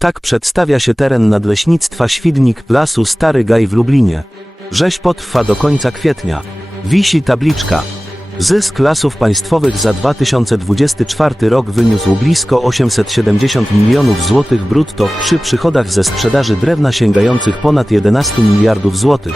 Tak przedstawia się teren nadleśnictwa Świdnik Lasu Stary Gaj w Lublinie. Rzeź potrwa do końca kwietnia. Wisi tabliczka. Zysk lasów państwowych za 2024 rok wyniósł blisko 870 milionów złotych brutto przy przychodach ze sprzedaży drewna sięgających ponad 11 miliardów złotych.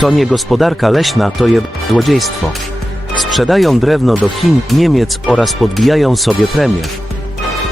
To nie gospodarka leśna, to je złodziejstwo. Sprzedają drewno do Chin, Niemiec oraz podbijają sobie premię.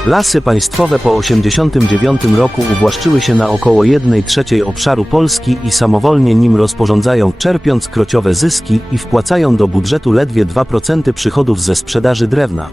Lasy państwowe po 1989 roku uwłaszczyły się na około 1 trzeciej obszaru Polski i samowolnie nim rozporządzają, czerpiąc krociowe zyski i wpłacają do budżetu ledwie 2% przychodów ze sprzedaży drewna.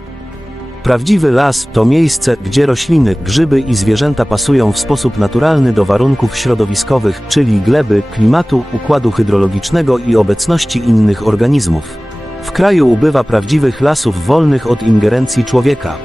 Prawdziwy las to miejsce, gdzie rośliny, grzyby i zwierzęta pasują w sposób naturalny do warunków środowiskowych, czyli gleby, klimatu, układu hydrologicznego i obecności innych organizmów. W kraju ubywa prawdziwych lasów wolnych od ingerencji człowieka.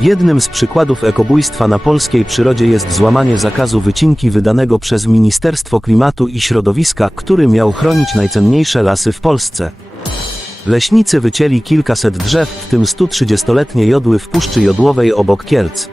Jednym z przykładów ekobójstwa na polskiej przyrodzie jest złamanie zakazu wycinki wydanego przez Ministerstwo Klimatu i Środowiska, który miał chronić najcenniejsze lasy w Polsce. Leśnicy wycięli kilkaset drzew, w tym 130-letnie jodły w Puszczy Jodłowej obok Kielc.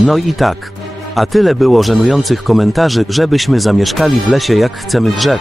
No i tak. A tyle było żenujących komentarzy, żebyśmy zamieszkali w lesie jak chcemy drzew.